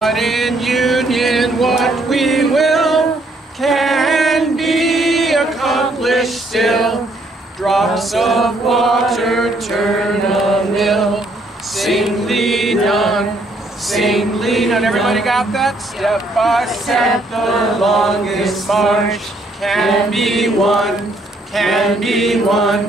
But in union, what we will can be accomplished still. Drops of water turn a mill. Singly done, singly done. Everybody got that? Step by step, the longest march can be won, can be won.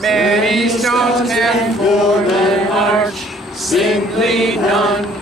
Many stones can form an arch, singly done singly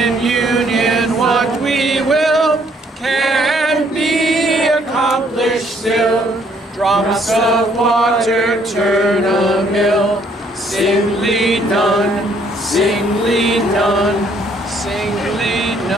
in union what we will can be accomplished still. Drops of water turn a mill, singly done, singly done.